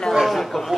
là.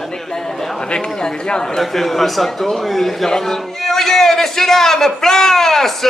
Avec la... Avec les comédiens. Avec le Sato et les caramels. Oyez, messieurs, dames, place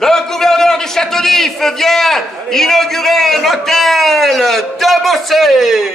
Le gouverneur du Château d'If vient inaugurer l'hôtel de Bossé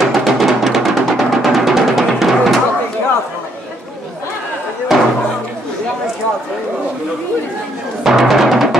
Quelle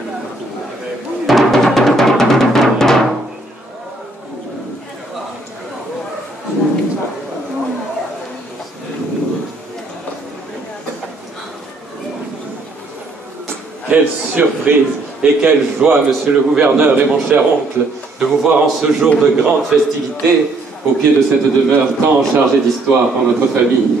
et quelle joie, monsieur le gouverneur et mon cher oncle, de vous voir en ce jour de grande festivité au pied de cette demeure tant chargée d'histoire pour notre famille.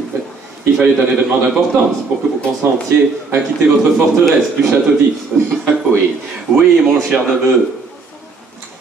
Il fallait un événement d'importance pour que vous consentiez à quitter votre forteresse du château d'If. Oui, oui, mon cher neveu.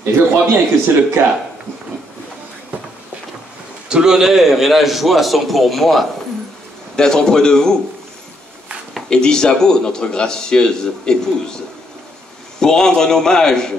Et je crois bien que c'est le cas. Tout l'honneur et la joie sont pour moi d'être auprès de vous et d'Isabeau, notre gracieuse épouse, pour rendre un hommage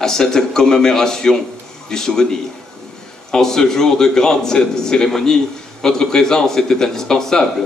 à cette commémoration du souvenir. En ce jour de grande cé- cérémonie, votre présence était indispensable,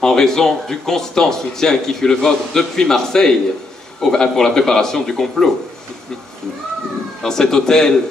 en raison du constant soutien qui fut le vôtre depuis Marseille pour la préparation du complot. Dans cet hôtel,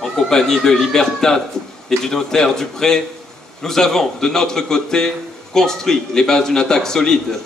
en compagnie de Libertat et du notaire Dupré, nous avons, de notre côté, construit les bases d'une attaque solide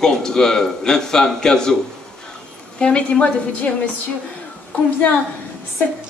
contre euh, l'infâme Cazot. Permettez-moi de vous dire, monsieur, combien cette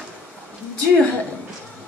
dure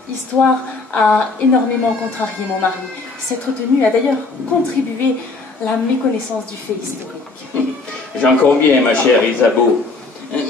histoire a énormément contrarié mon mari. Cette retenue a d'ailleurs contribué à la méconnaissance du fait historique. J'en conviens, ma chère Isabeau.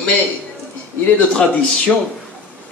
Mais il est de tradition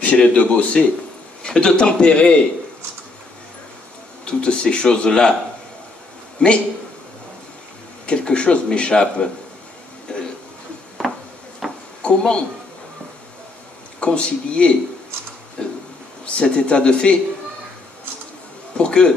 chez les deux bossés de tempérer toutes ces choses-là. Mais quelque chose m'échappe. Euh, comment concilier euh, cet état de fait pour que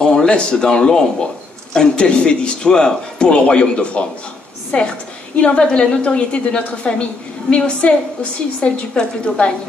on laisse dans l'ombre un tel fait d'histoire pour le royaume de France? Certes, il en va de la notoriété de notre famille, mais aussi, aussi celle du peuple d'Aubagne,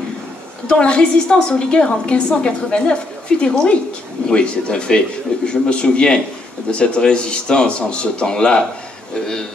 dont la résistance aux ligueurs en 1589 fut héroïque. Oui, c'est un fait. Je me souviens de cette résistance en ce temps-là, euh,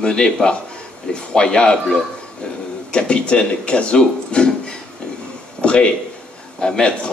menée par l'effroyable euh, capitaine Cazot, prêt à mettre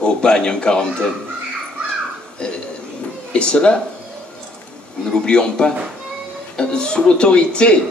au bagne en quarantaine. Euh, et cela, ne l'oublions pas, sous l'autorité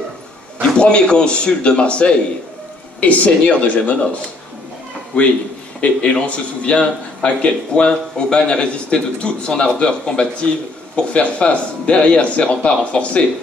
du premier consul de Marseille et seigneur de Gémenos. Oui, et, l'on se souvient à quel point Aubagne a résisté de toute son ardeur combative pour faire face derrière ses remparts renforcés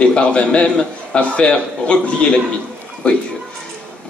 et parvint même à faire replier l'ennemi. Oui,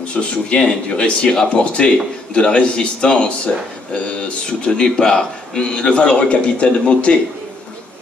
on se souvient du récit rapporté de la résistance euh, soutenue par hum, le valeureux capitaine Motet.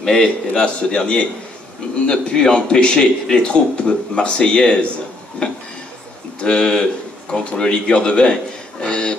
Mais, hélas, ce dernier ne put empêcher les troupes marseillaises de, contre le ligueur de vin euh,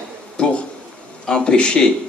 empêcher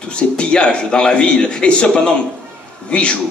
tous ces pillages dans la ville, et ce pendant huit jours.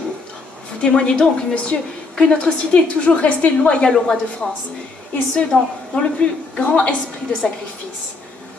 Vous témoignez donc, monsieur, que notre cité est toujours restée loyale au roi de France, et ce, dans, dans le plus grand esprit de sacrifice.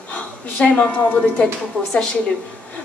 Oh, J'aime entendre de tels propos, sachez-le.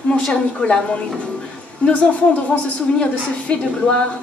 Mon cher Nicolas, mon époux, nos enfants devront se souvenir de ce fait de gloire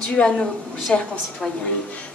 dû à nos chers concitoyens.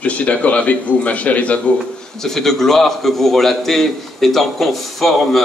Je suis d'accord avec vous, ma chère Isabeau. Ce fait de gloire que vous relatez est en conforme,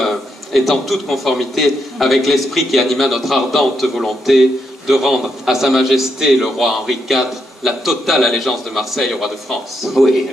est en toute conformité avec l'esprit qui anima notre ardente volonté de rendre à Sa Majesté le roi Henri IV la totale allégeance de Marseille au roi de France. Oui,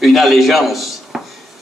une allégeance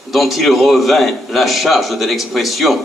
dont il revint la charge de l'expression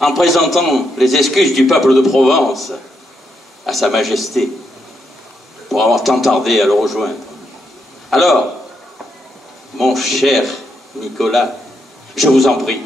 en présentant les excuses du peuple de Provence à Sa Majesté pour avoir tant tardé à le rejoindre. Alors, mon cher Nicolas, je vous en prie,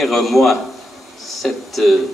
commémore-moi cette euh,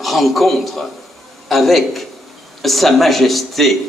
rencontre avec Sa Majesté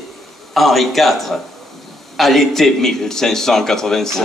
Henri IV à l'été 1596.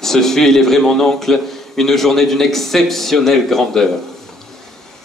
Ce fut, il est vrai, mon oncle, une journée d'une exceptionnelle grandeur.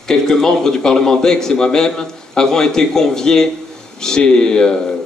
Quelques membres du Parlement d'Aix et moi-même avons été conviés chez, euh,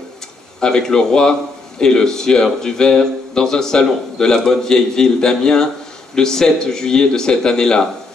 avec le roi et le sieur du verre dans un salon de la bonne vieille ville d'Amiens le 7 juillet de cette année-là.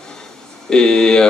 Et euh,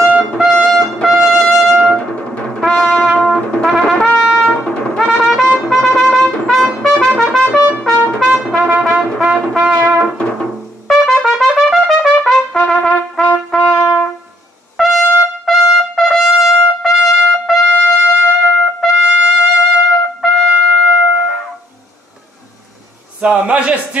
Sa Majesté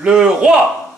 le Roi.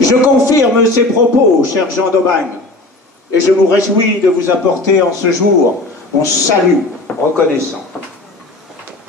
Je confirme ces propos, cher Jean d'Aubagne, et je vous réjouis de vous apporter en ce jour mon salut reconnaissant.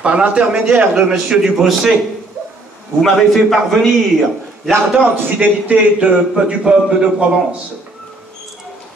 Par l'intermédiaire de M. Dubossé, vous m'avez fait parvenir l'ardente fidélité du peuple de Provence.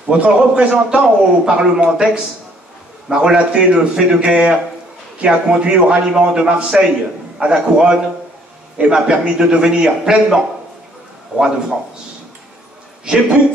Votre représentant au Parlement d'Aix m'a relaté le fait de guerre qui a conduit au ralliement de Marseille à la couronne et m'a permis de devenir pleinement roi de France. J'ai pu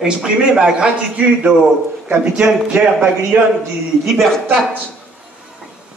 exprimer ma gratitude au capitaine Pierre Baglione dit Libertat,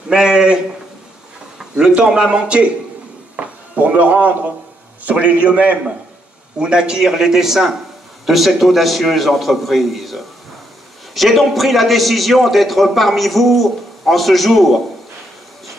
mais le temps m'a manqué pour me rendre sur les lieux mêmes où naquirent les dessins de cette audacieuse entreprise. J'ai donc pris la décision d'être parmi vous en ce jour,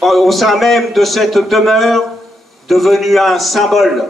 au sein même de cette demeure devenue un symbole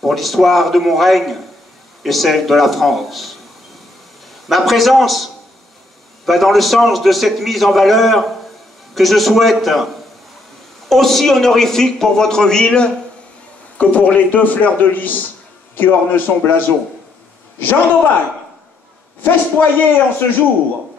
pour l'histoire de mon règne et celle de la France. Ma présence va dans le sens de cette mise en valeur que je souhaite aussi honorifique pour votre ville que pour les deux fleurs de lys qui ornent son blason. Jean d'Aubagne, festoyez en ce jour,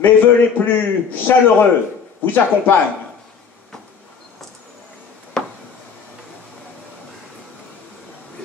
mes vœux les plus chaleureux vous accompagnent.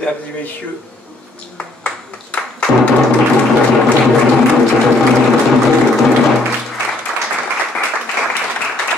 Mesdames et messieurs,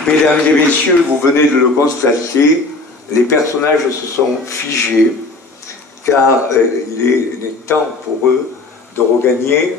Mesdames et messieurs, vous venez de le constater, les personnages se sont figés, car euh, il est, il est temps pour eux de regagner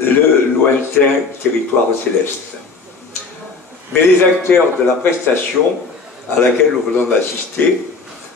le lointain territoire céleste. Mais les acteurs de la prestation à laquelle nous venons d'assister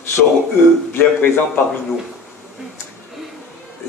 sont eux bien présents parmi nous.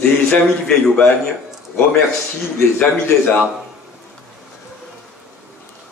Les amis du vieil Aubagne remercient les amis des arts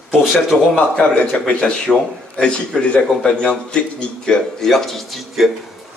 pour cette remarquable interprétation, ainsi que les accompagnants techniques et artistiques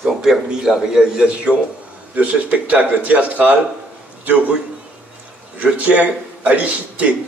qui ont permis la réalisation de ce spectacle théâtral de rue. Je tiens à l'y citer.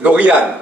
Lauriane,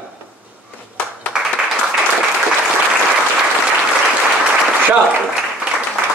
Charles,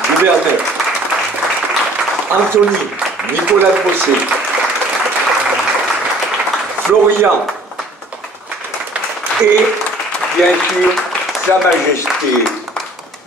gouverneur, Anthony, Nicolas Fossé, Florian, et bien sûr Sa Majesté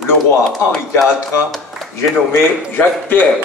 le roi Henri IV, j'ai nommé Jacques Pierre.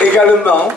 Également,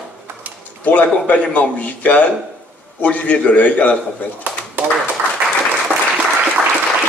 pour l'accompagnement musical, Olivier Deleuil à la trompette.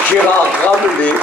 Gérard Ramelet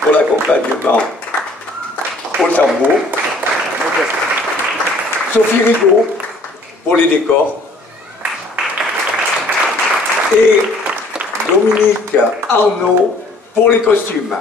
pour l'accompagnement Sophie Rigaud pour les décors. Et Dominique Arnaud pour les costumes.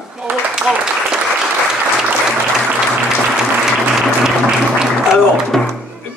Alors,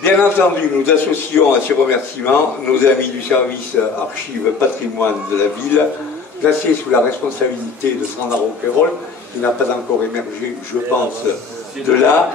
bien entendu, nous associons à ces remerciements nos amis du service archives patrimoine de la ville, placés sous la responsabilité de Sandra Roquerolles, qui n'a pas encore émergé, je pense, de là,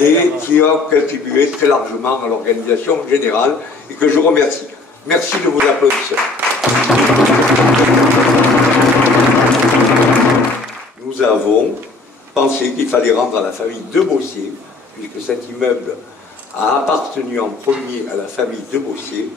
et qui a contribué très largement à l'organisation générale, et que je remercie. Merci de vos applaudissements. Nous avons pensé qu'il fallait rendre à la famille de Bossier, puisque cet immeuble a appartenu en premier à la famille de Bossier,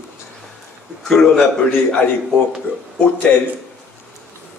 que l'on appelait à l'époque hôtel,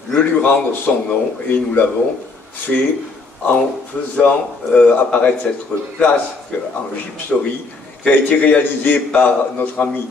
le lui rendre son nom, et nous l'avons fait en faisant euh, apparaître cette place en gypserie qui a été réalisée par notre ami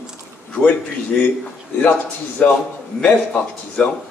Joël Puiset, l'artisan, maître artisan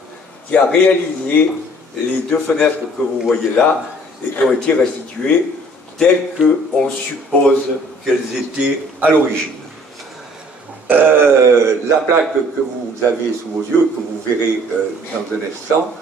qui a réalisé les deux fenêtres que vous voyez là et qui ont été restituées telles qu'on suppose qu'elles étaient à l'origine. Euh, la plaque que vous avez sous vos yeux, que vous verrez euh, dans un instant,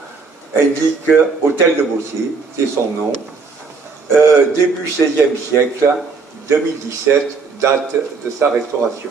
indique Hôtel de Bossé, c'est son nom, euh, début XVIe siècle, 2017, date de sa restauration.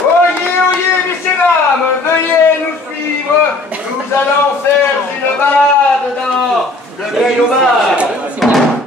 Oyez, oyez, messieurs, dames, veuillez nous suivre. Nous allons faire une balade dans le vieil.